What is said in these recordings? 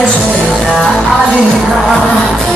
deixa a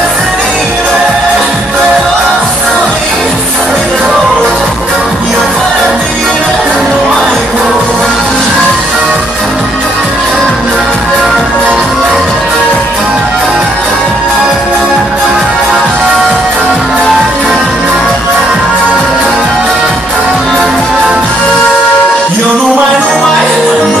don't know why, why.